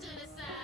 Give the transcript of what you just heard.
to the side.